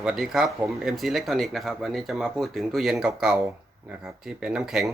สวัสดีครับผม MC Electronic นะครับวันนี้จะมาพูดถึงตู้เย็นเก่าๆนะครับที่เป็นน้ำแข็ง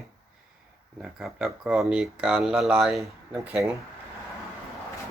นะครับแล้วก็มีการละลายน้ำแข็ง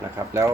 นะครับแล้ว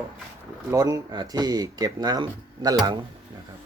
ล้นที่เก็บน้ำด้านหลังนะครับ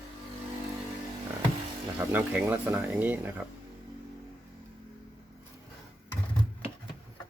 นะครับน้ำแข็งลักษณะอย่างนี้นะครับ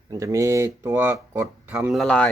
มันจะมีตัวกดทำละลาย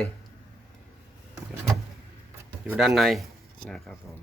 นะอยู่ด้านในนะครับผม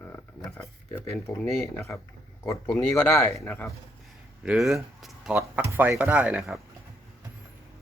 อ่านะครับจะ เป็นปุ่มนี้นะครับ กดปุ่มนี้ก็ได้นะครับ หรือถอดปลั๊กไฟก็ได้นะครับ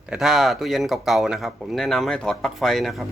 แต่ถ้าตู้เย็นเก่าๆนะครับ ผมแนะนำให้ถอดปลั๊กไฟนะครับ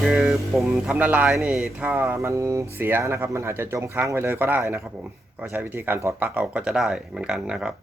คือปุ่มทำละลายนี่ถ้ามันเสียนะครับ มันอาจจะจมค้างไปเลยก็ได้นะครับ ผมก็ใช้วิธีการถอดปลั๊กเอาก็จะได้เหมือนกันนะครับ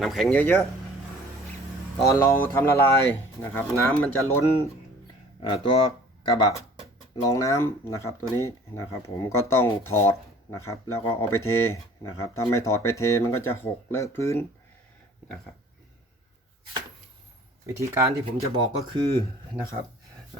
น้ำแข็งเยอะๆ ตอนเราทำละลายนะครับ น้ำมันจะล้นตัวกระบะ รองน้ำนะครับตัวนี้นะครับผมก็ต้องถอดนะครับ แล้วก็เอาไปเทนะครับ ถ้าไม่ถอดไปเทมันก็จะหกเลอะพื้นนะครับ วิธีการที่ผมจะบอกก็คือนะครับ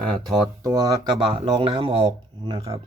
อถอดตัวกระบะรองน้ำออกนะครับ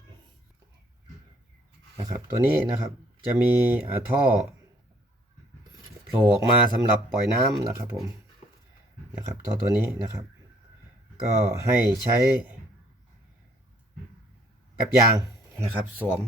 นะครับ ตัวนี้นะครับจะมีท่อโผล่ออกมาสำหรับปล่อยน้ำนะครับผมนะครับท่อตัวนี้นะครับ ก็ให้ใช้ แป๊บยางนะครับสวม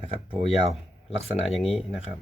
นะครับโพยาวลักษณะอย่างนี้นะครับ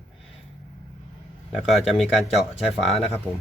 แล้วก็จะมีการเจาะชายฝานะครับผม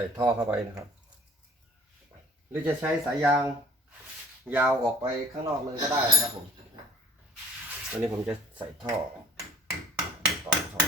ส่ท่อเข้าไปนะครับ หรือจะใช้สายยางยาวออกไปข้างนอกเลยก็ได้นะครับผมวันนี้ผมจะใส่ท่อต่อท่อ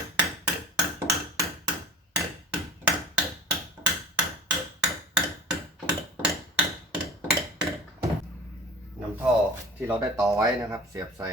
นำท่อที่เราได้ต่อไว้นะครับ เสียบใส่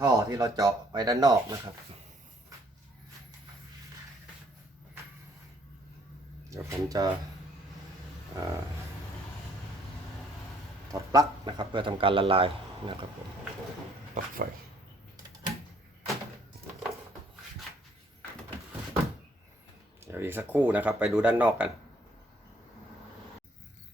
ท่อที่เราเจาะไปด้านนอกนะครับ เดี๋ยวผมจะอถอดปลั๊กนะครับ เพื่อทำการละลายนะครับผมปลั๊กไฟเดี๋ยวอีกสักครู่นะครับ ไปดูด้านนอกกัน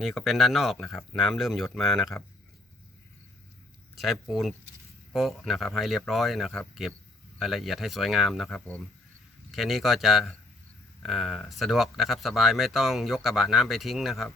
นี่ก็เป็นด้านนอกนะครับ น้ำเริ่มหยดมานะครับ ใช้ปูนโป๊ะนะครับ ให้เรียบร้อยนะครับ เก็บรายละเอียดให้สวยงามนะครับ ผมแค่นี้ก็จะ สะดวกนะครับสบายไม่ต้องยกกระบะน้ำไปทิ้งนะครับ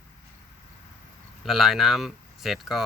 ละลายน้ำเสร็จก็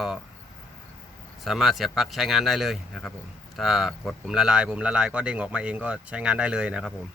สามารถเสียบปลั๊กใช้งานได้เลยนะครับผมถ้ากดปุ่มละลายปุ่มละลายก็เด้งออกมาเองก็ใช้งานได้เลยนะครับผม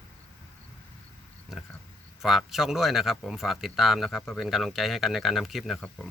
นะครับฝากช่องด้วยนะครับ ผมฝากติดตามนะครับ เพื่อเป็นกำลังใจให้กันในการทำคลิปนะครับผม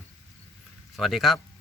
สวัสดีครับ